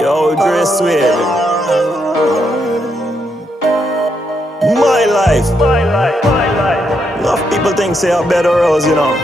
Yo, Dre Swade. My life. My life, my life. Enough people think say I better rose, you know.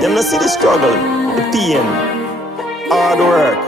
Them not see the struggle, the pain, hard work.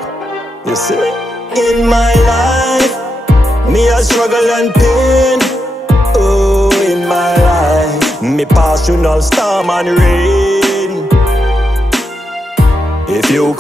You see me? In my life, me a struggle and pain. Oh, in my life, me pass through no storm and rain.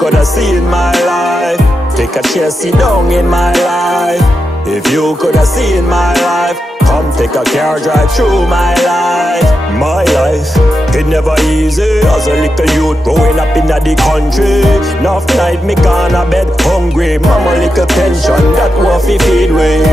You coulda seen my life, take a chair, sit down in my life. If you coulda seen my life, come take a car drive through my life. My life, it never easy. As a little youth growing up in the country, enough night me gone a bed hungry. Mama little pension that want fi feed we.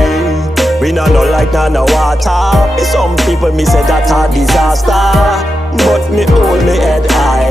We not no like none no water. Me some people me say that a disaster. But me hold me head high.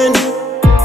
Pain.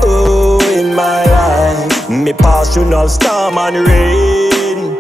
Oh, in my life, me pass through no storm and rain.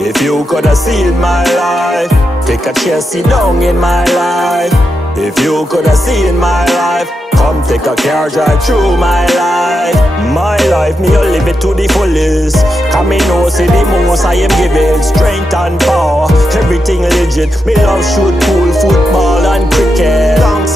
If you coulda seen my life, take a chair, sit down in my life. If you coulda seen my life, come take a car drive through my life. My life, me a live it to the fullest. Come me know oh, see the most I am giving strength and power. Everything legit. Me love shoot pool, football and cricket.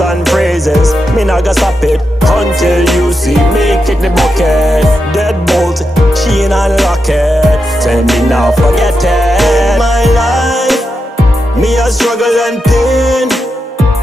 And praises. Me not gonna stop it until you see me kick the bucket. Deadbolt, chain and locket. Tell me now forget it. My life, me a struggle and pain.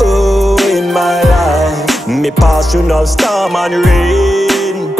Oh, in my life, me pass through no storm and rain.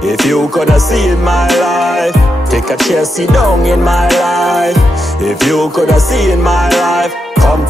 If you coulda seen my life, take a chair, sit down in my life. If you coulda seen my life,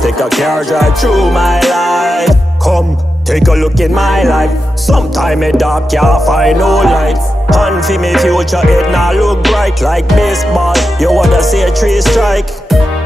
take a car drive through my life. Come. Take a look in my life. Sometime it dark, can't find no light. And for me future, it not look bright like baseball. You wanna see a tree strike?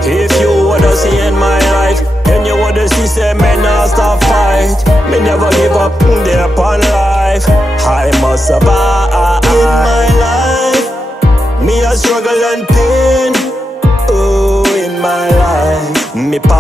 If you wanna see in my life, then you wanna see say me not stop fight. Me never give up there upon life. I must survive.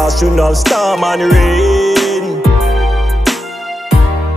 Pass through no storm and rain.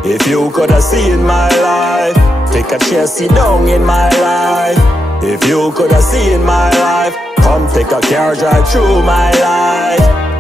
If you coulda seen my life, take a chair, sit down in my life. If you coulda seen my life, come take a car drive through my life.